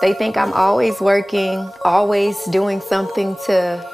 They think I'm always working, always doing something to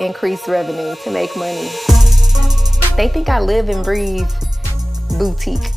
increase revenue, to make money. They think I live and breathe boutique,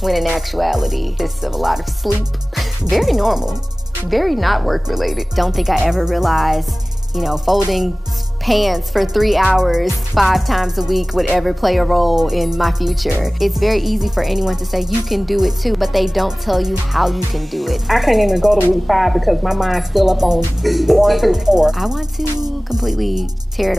when in actuality, it's a lot of sleep. Very normal, very not work related. Don't think I ever realized, you know, folding pants for three hours, five times a week would ever play a role in my future. It's very easy for anyone to say you can do it too, but they don't tell you how you can do it. I can't even go to week five because my mind's still up on one through four. I want to completely tear it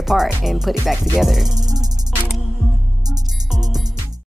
apart and put it back together.